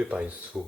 dobry Państwu.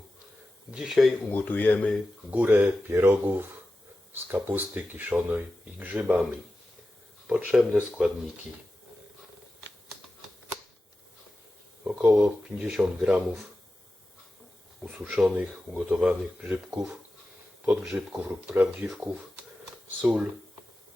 Dzisiaj ugotujemy górę pierogów z kapusty kiszonej i grzybami. Potrzebne składniki. Około 50 gramów ususzonych, ugotowanych grzybków, podgrzybków lub prawdziwków, sól,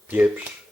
pieprz,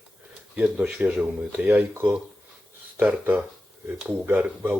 jedno świeże umyte jajko, starta y, pół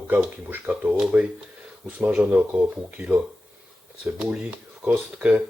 gałki muszkatołowej, usmażone około pół kilo cebuli w kostkę,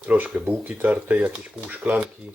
troszkę bułki tartej, jakieś pół szklanki,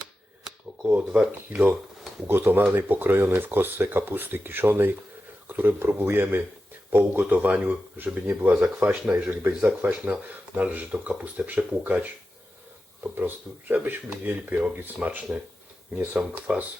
około 2 kilo ugotowanej, pokrojonej w kostce kapusty kiszonej, którą próbujemy po ugotowaniu, żeby nie była zakwaśna. Jeżeli będzie zakwaśna, należy tą kapustę przepłukać po prostu, żebyśmy mieli pierogi smaczne, nie sam kwas.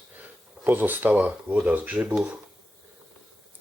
Pozostała woda z grzybów,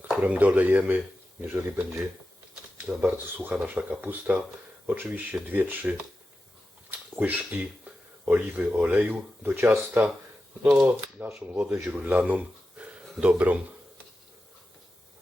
którą dolejemy, jeżeli będzie za bardzo sucha nasza kapusta. Oczywiście 2-3 łyżki oliwy oleju do ciasta. No, naszą wodę źródlaną, dobrą,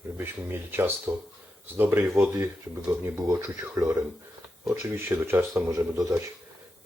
żebyśmy mieli ciasto z dobrej wody, żeby go nie było czuć chlorem. Oczywiście do ciasta możemy dodać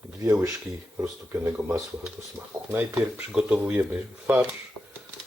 dwie łyżki roztopionego masła do smaku. Najpierw przygotowujemy farsz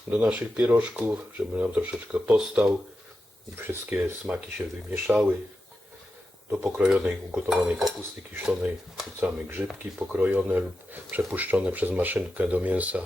do naszych pierożków, żeby nam troszeczkę postał i wszystkie smaki się wymieszały. Do pokrojonej, ugotowanej kapusty kiszonej wrzucamy grzybki pokrojone lub przepuszczone przez maszynkę do mięsa.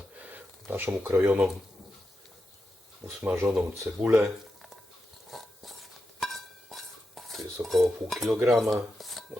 Naszą ukrojoną, usmażoną cebulę. To jest około pół kilograma.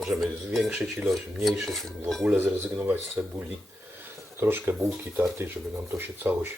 Możemy zwiększyć ilość, zmniejszyć lub w ogóle zrezygnować z cebuli. Troszkę bułki tartej, żeby nam to się całość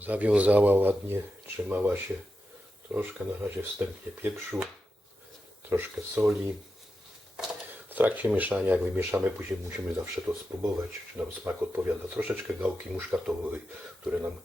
zawiązała ładnie, trzymała się. Troszkę na razie wstępnie pieprzu, troszkę soli. W trakcie mieszania, jak wymieszamy, później musimy zawsze to spróbować, czy nam smak odpowiada. Troszeczkę gałki muszkatowej, które nam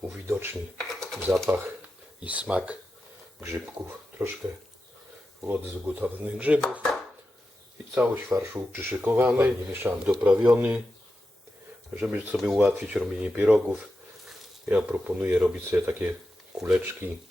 uwidoczni zapach i smak grzybków. Troszkę wody z ugotowanych grzybów i całość farszu przyszykowany, doprawiony. Żeby sobie ułatwić robienie pierogów, ja proponuję robić sobie takie kuleczki.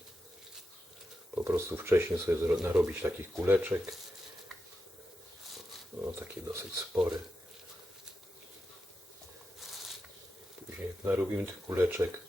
Po prostu wcześniej sobie narobić takich kuleczek. No takie dosyć spore. Później jak narobimy tych kuleczek,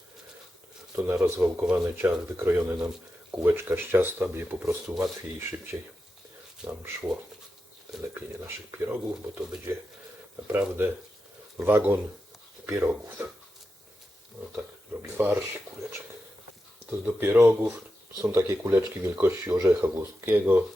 to na rozwałkowane ciało wykrojone nam kółeczka z ciasta, będzie po prostu łatwiej i szybciej nam szło te lepienie naszych pierogów, bo to będzie naprawdę wagon pierogów. No tak robi farsz, kuleczek. To do pierogów są takie kuleczki wielkości orzecha włoskiego.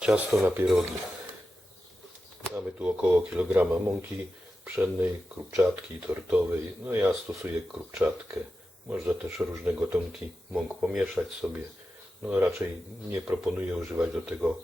Ciasto na pierogi. Mamy tu około kilograma mąki pszennej, krupczatki tortowej. No ja stosuję krupczatkę. Można też różne gatunki mąk pomieszać sobie. No raczej nie proponuję używać do tego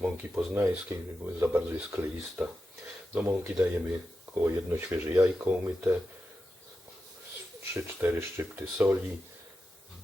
mąki poznańskiej, bo za bardzo jest kleista. Do mąki dajemy około jedno świeże jajko umyte, 3-4 szczypty soli,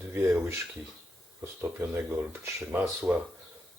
dwie łyżki roztopionego lub trzy masła,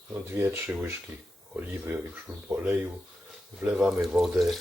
no dwie, trzy łyżki oliwy lub oleju. Wlewamy wodę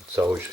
i całość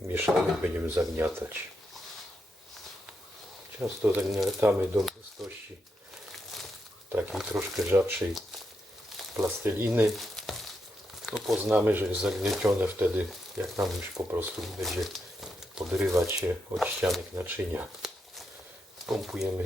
mieszamy będziemy zagniatać. Ciasto zagniatamy do gęstości takiej troszkę rzadszej plasteliny. No poznamy, że jest zagniecione wtedy, jak nam już po prostu będzie podrywać się od ścianek naczynia. Pompujemy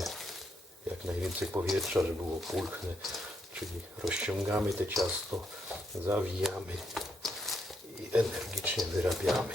jak najwięcej powietrza, żeby było pulchne, czyli rozciągamy te ciasto, zawijamy i energicznie wyrabiamy.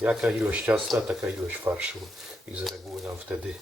Jaka ilość ciasta, taka ilość farszu i z reguły nam wtedy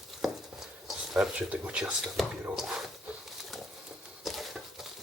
starczy tego ciasta do pierogów.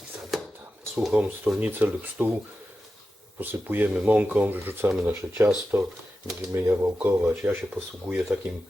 I zagniatamy. Suchą stolnicę lub stół posypujemy mąką, wrzucamy nasze ciasto, będziemy je wałkować. Ja się posługuję takim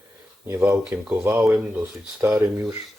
nie wałkiem, kowałem, dosyć starym już,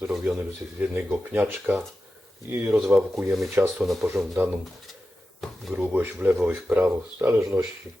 zrobionym z jednego pniaczka i rozwałkujemy ciasto na pożądaną grubość w lewo i w prawo, w zależności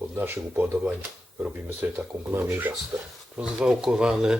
od naszych upodobań. Robimy sobie taką grubość ciasta. Rozwałkowane.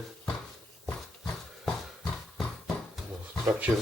No, w trakcie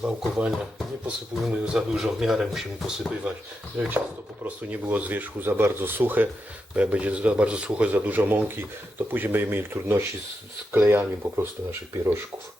wałkowania nie posypujemy za dużo, w miarę musimy posypywać, żeby ciasto prostu nie było z wierzchu za bardzo suche, bo jak będzie za bardzo suche, za dużo mąki, to później będziemy mieli trudności z sklejaniem po prostu naszych pierożków.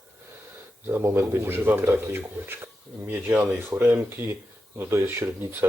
Za moment będziemy Używam takiej kółeczka. Miedzianej foremki, no to jest średnica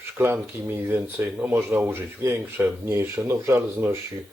szklanki mniej więcej. No można użyć większe, mniejsze, no w zależności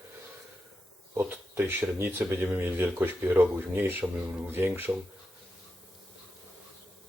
od tej średnicy będziemy mieli wielkość pierogów mniejszą lub większą.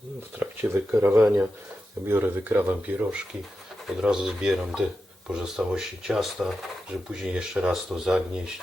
No, W trakcie wykrawania ja biorę, wykrawam pierożki, od razu zbieram te pozostałości ciasta, żeby później jeszcze raz to zagnieść.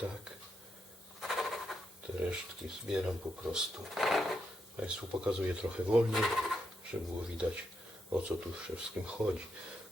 Tak. Te resztki zbieram po prostu. Państwu pokazuję trochę wolniej, żeby było widać o co tu wszystkim chodzi.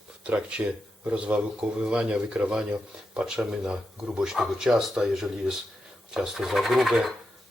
W trakcie rozwałkowywania, wykrawania patrzymy na grubość tego ciasta. Jeżeli jest ciasto za grube,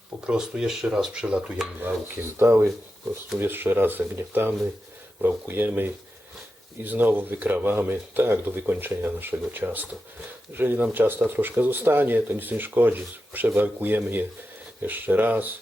po prostu jeszcze raz przelatujemy wałkiem. Stały, po prostu jeszcze raz zagniatamy, wałkujemy i znowu wykrawamy, tak do wykończenia naszego ciasta. Jeżeli nam ciasta troszkę zostanie, to nic nie szkodzi. Przewałkujemy je jeszcze raz,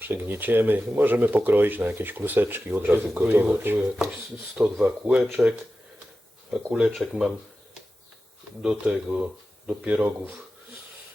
przegnieciemy. Możemy pokroić na jakieś kluseczki, od razu gotować. Tu jakieś 102 kółeczek, a kuleczek mam do tego, do pierogów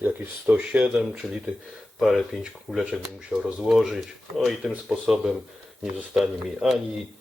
jakieś 107, czyli ty parę, pięć kuleczek bym musiał rozłożyć. No i tym sposobem nie zostanie mi ani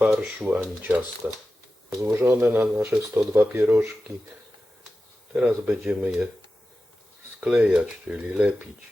farszu, ani ciasta. Złożone na nasze 102 pierożki. Teraz będziemy je sklejać, czyli lepić.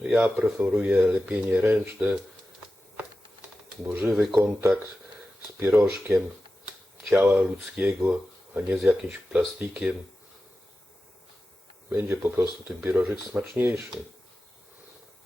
Ja preferuję lepienie ręczne, bo żywy kontakt z pierożkiem ciała ludzkiego, a nie z jakimś plastikiem, będzie po prostu ten pierożek smaczniejszy.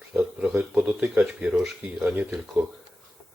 Trzeba trochę podotykać pierożki, a nie tylko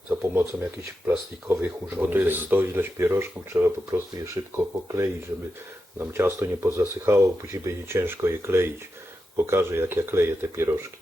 za pomocą jakichś plastikowych urządzeń. Bo to jest 100 ileś pierożków, trzeba po prostu je szybko pokleić, żeby nam ciasto nie pozasychało, później będzie ciężko je kleić. Pokażę jak ja kleję te pierożki.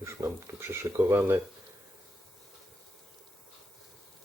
Już mam tu przyszykowane.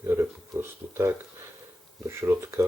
Biorę po prostu tak do środka.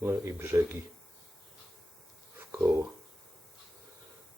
No i brzegi w koło.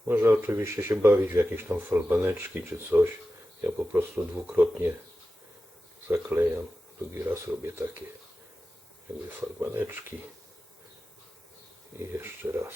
Można oczywiście się bawić w jakieś tam falbaneczki czy coś. Ja po prostu dwukrotnie zaklejam. Drugi raz robię takie jakby falbaneczki. I jeszcze raz.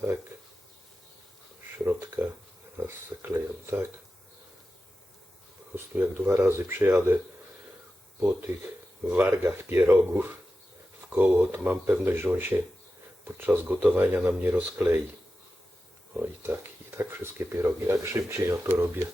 Tak. Środka raz zaklejam tak. Po prostu jak dwa razy przejadę po tych wargach pierogów w koło, to mam pewność, że on się podczas gotowania nam nie rozklei. O i tak, i tak wszystkie pierogi. Jak szybciej ja to robię.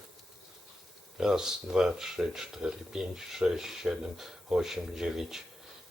Raz, dwa, trzy, cztery, pięć, sześć, siedem, osiem, dziewięć,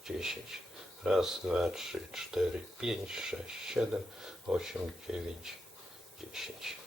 dziesięć. Raz, dwa, trzy, cztery, pięć, sześć, siedem, osiem, dziewięć, dziesięć.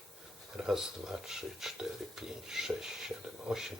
Raz, dwa, trzy, cztery, pięć, sześć, siedem, osiem,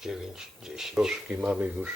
dziewięć, dziesięć. Troszki mamy już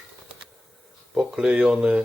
poklejone.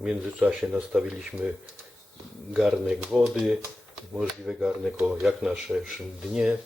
W międzyczasie nastawiliśmy garnek wody, możliwy garnek o jak na szerszym dnie.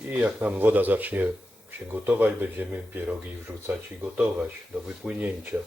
I jak nam woda zacznie się gotować, będziemy pierogi wrzucać i gotować do wypłynięcia.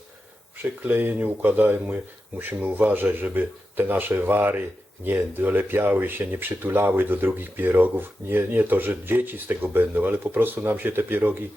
Przy klejeniu układajmy, musimy uważać, żeby te nasze wary nie dolepiały się, nie przytulały do drugich pierogów. Nie, nie to, że dzieci z tego będą, ale po prostu nam się te pierogi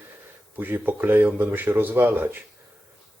później pokleją, będą się rozwalać.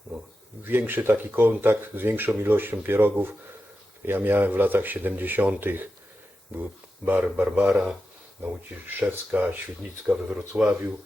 No, większy taki kontakt z większą ilością pierogów. Ja miałem w latach 70. Był bar Barbara, Nauciszewska, Świdnicka we Wrocławiu.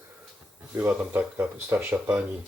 Była tam taka starsza pani,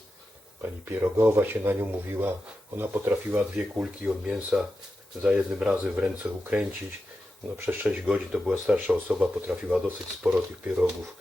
pani Pierogowa się na nią mówiła. Ona potrafiła dwie kulki od mięsa za jednym razem w ręce ukręcić. No, przez 6 godzin to była starsza osoba, potrafiła dosyć sporo tych pierogów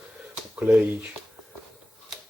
ukleić.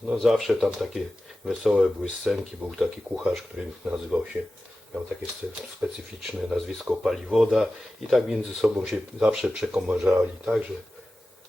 No zawsze tam takie wesołe były scenki. Był taki kucharz, który nazywał się, miał takie spe- specyficzne nazwisko Paliwoda i tak między sobą się zawsze przekomarzali. Także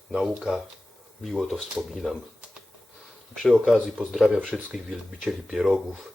nauka, miło to wspominam. Przy okazji pozdrawiam wszystkich wielbicieli pierogów.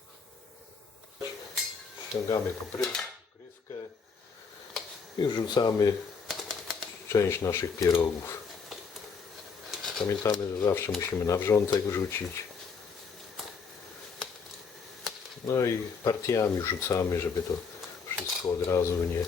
Ściągamy pokrywkę i wrzucamy część naszych pierogów. Pamiętamy, że zawsze musimy na wrzątek wrzucić. No i partiami wrzucamy, żeby to wszystko od razu nie,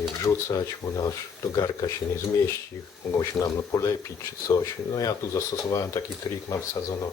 nie wrzucać, bo nasz do garka się nie zmieści. Mogą się nam polepić czy coś. No ja tu zastosowałem taki trik, mam wsadzono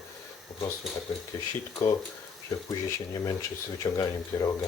po prostu takie sitko, żeby później się nie męczyć z wyciąganiem pieroga.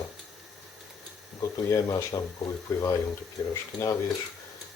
Gotujemy, aż nam powypływają te pierożki na wierzch.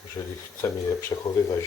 Jeżeli chcemy je przechowywać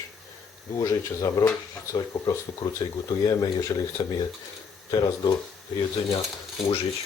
dłużej, czy zamrozić, czy coś, po prostu krócej gotujemy. Jeżeli chcemy je teraz do jedzenia użyć,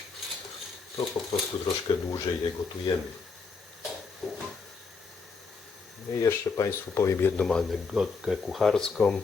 to po prostu troszkę dłużej je gotujemy. I jeszcze Państwu powiem jedną anegdotkę kucharską.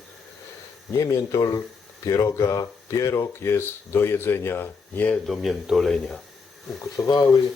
Nie miętol pieroga, pierog jest do jedzenia, nie do miętolenia. Ugotowały,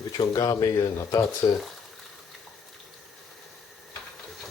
wyciągamy je na tacę.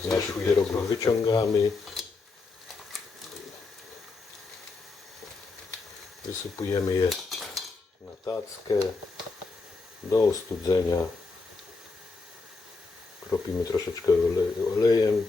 Z naszych pierogów wyciągamy. Wysypujemy je tackę do ostudzenia. Kropimy troszeczkę ole- olejem.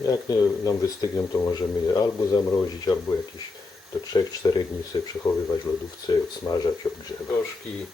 Jak nam wystygną, to możemy je albo zamrozić, albo jakieś do 3-4 dni sobie przechowywać w lodówce, odsmażać, odgrzewać. Gorzki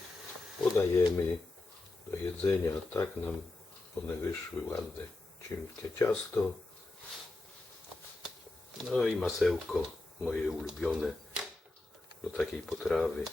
podajemy do jedzenia. Tak nam one wyszły ładne, cienkie ciasto. No i masełko moje ulubione do takiej potrawy.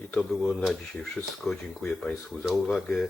I to było na dzisiaj wszystko. Dziękuję Państwu za uwagę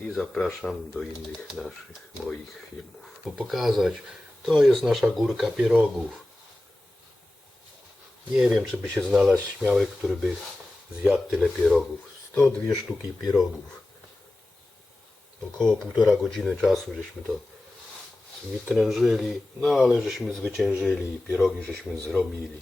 i zapraszam do innych naszych moich filmów. Bo pokazać, to jest nasza górka pierogów. Nie wiem, czy by się znalazł śmiałek, który by zjadł tyle pierogów. 102 sztuki pierogów. Około półtora godziny czasu żeśmy to wytrężyli, no ale żeśmy zwyciężyli pierogi żeśmy zrobili.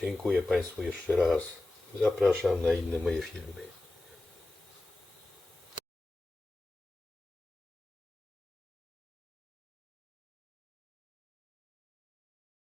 Dziękuję Państwu jeszcze raz. Zapraszam na inne moje filmy.